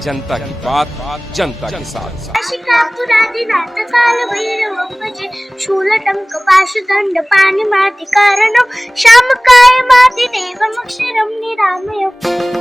जनता की बात जनता के साथ। कापुरादी नाटकाल भैरव भजे पाणी माती कारण श्याम काय माती देवमक्षरम निरामय।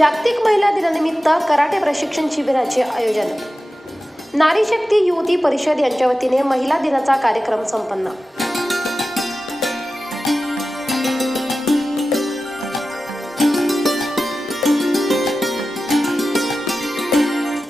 जागतिक महिला दिनानिमित्त कराटे प्रशिक्षण शिबिराचे आयोजन. नारी शक्ती युवती परिषद यांच्या वतीने महिला दिनाचा कार्यक्रम संपन्न.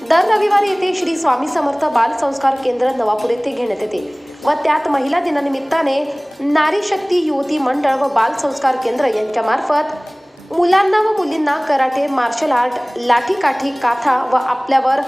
दर रविवारी येथे श्री स्वामी समर्थ बाल संस्कार केंद्र नवापूर येथे घेण्यात येते व त्यात महिला दिनानिमित्ताने नारी शक्ती युवती मंडळ व बाल संस्कार केंद्र यांच्या मार्फत मुलांना व मुलींना कराटे मार्शल आर्ट लाठीकाठी काथा व आपल्यावर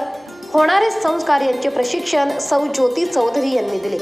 होणारे संस्कार यांचे प्रशिक्षण सौ ज्योती चौधरी यांनी दिले.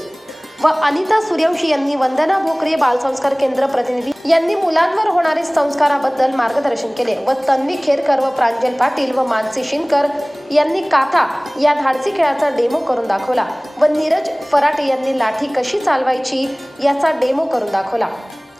व अनिता सूर्यवंशी यांनी वंदना भोकरे बालसंस्कार केंद्र प्रतिनिधी यांनी मुलांवर होणारे संस्काराबद्दल मार्गदर्शन केले व तन्वी खेरकर व प्रांजल पाटील व मानसी शिनकर यांनी काथा या धाडसी खेळाचा डेमो करून दाखवला व नीरज फराटे यांनी लाठी कशी चालवायची याचा डेमो करून दाखवला.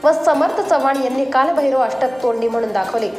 व समर्थ चव्हाण यांनी कालभैरव अष्टक तोंडी म्हणून दाखवले.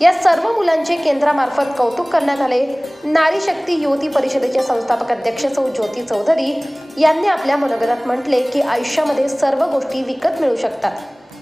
या सर्व मुलांचे केंद्रामार्फत कौतुक करण्यात आले. नारी शक्ती युवती परिषदेचे संस्थापक अध्यक्ष सौ ज्योती चौधरी यांनी आपल्या मनोगतात म्हटले की आयुष्यामध्ये सर्व गोष्टी विकत मिळू शकतात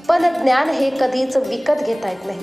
पण ज्ञान हे कधीच विकत घेता येत नाही.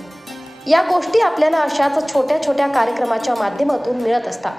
या गोष्टी आपल्याला अशाच छोट्या छोट्या कार्यक्रमाच्या माध्यमातून मिळत असतात.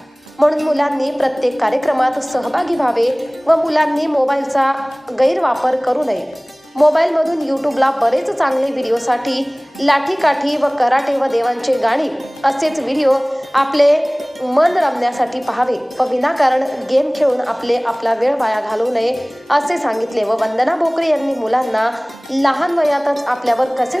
म्हणून मुलांनी प्रत्येक कार्यक्रमात सहभागी व्हावे व मुलांनी मोबाईलचा गैरवापर करू नये. मोबाईलमधून यूट्यूबला बरेच चांगले व्हिडिओसाठी लाठीकाठी व कराटे व देवांचे गाणी असेच व्हिडिओ आपले मन रमण्यासाठी पाहावे. व विनाकारण गेम खेळून आपले आपला वेळ वाया घालवू नये असे सांगितले. व वंदना भोकरे यांनी मुलांना लहान वयातच आपल्यावर कसे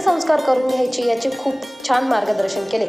संस्कार करून घ्यायचे याचे खूप छान मार्गदर्शन केले.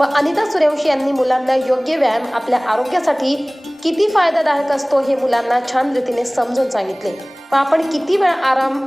व अनिता सूर्यवंशी यांनी मुलांना योग्य व्यायाम आपल्या आरोग्यासाठी किती फायदादायक असतो हे मुलांना छान रीतीने समजून सांगितले. व आपण किती वेळ आराम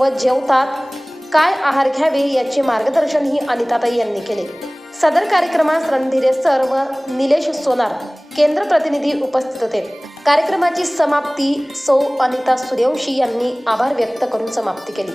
व जेवतात. काय आहार घ्यावे याचे मार्गदर्शन ही अनिताताई यांनी केले. सदर कार्यक्रमास रणधीरे सर व निलेश सोनार केंद्र प्रतिनिधी उपस्थित होते. कार्यक्रमाची समाप्ती सौ अनिता सूर्यवंशी यांनी आभार व्यक्त करून समाप्ती केली.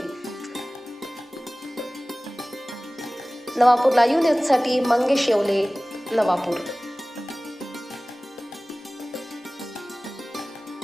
नवापूर लाईव्ह न्यूजसाठी मंगेश येवले नवापूर.